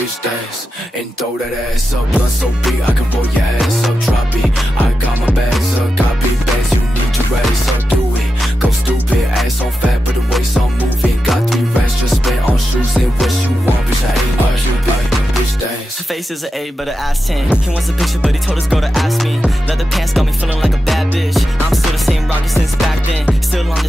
bitch dance and throw that ass up. Blunt so big I can roll your ass up. Drop it, I got my bags up. Big bags, you need your ass up. Do it, go stupid. Ass on fat, but the waist on moving. Got three racks just spent on shoes and what you want, bitch. I ain't my Cupid. Bitch dance. Her face is an A, but an ass 10. He wants a picture, but he told his girl to ask me. Leather pants got me feeling like a bad bitch. I'm still the same rocket since back then. Still on the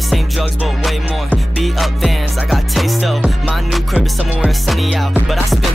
same drugs, but way more. Beat up vans, I got taste though. My new crib is somewhere sunny out. But I spent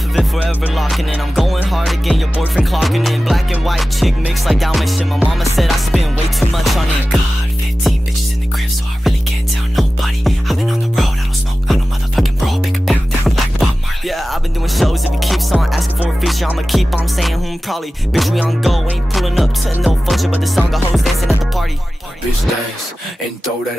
off of it, forever locking in. I'm going hard again, your boyfriend clocking in. Black and white chick mixed like Dalmatian. My mama said I spend way too much on it. God, 15 bitches in the crib, so I really can't tell nobody. I've been on the road, I don't smoke, I don't motherfucking roll. Pick a pound down like Bob Marley. Yeah, I've been doing shows. If he keeps on asking for a feature, I'ma keep on saying, hmm, probably. Bitch, we on go, ain't pulling up to no function, but the song got hoes dancing at the party. Bitch dance and throw that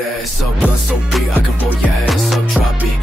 ass up. Blunt so big I can roll your ass up. Drop it,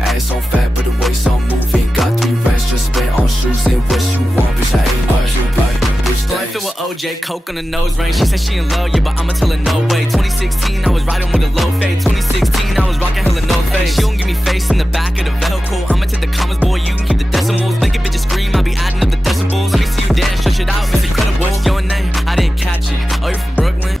OJ, coke on the nose ring. She said she in love, yeah, but I'ma tell her no way. 2016, I was riding with a low fade. 2016, I was rocking hella no face. She don't give me face in the back of the vehicle. I'ma take the commas, boy, you can keep the decimals. Make a bitch scream, I'll be adding up the decibels. Let me see you dance, stretch it out, Miss Incredible. What's your name? I didn't catch it. Oh, you from Brooklyn?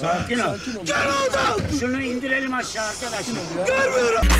Sakin ol. Şunu indirelim aşağı arkadaşlar.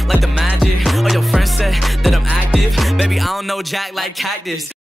Like the magic. Or your friend said that I'm active. Baby, I don't know Jack like cactus.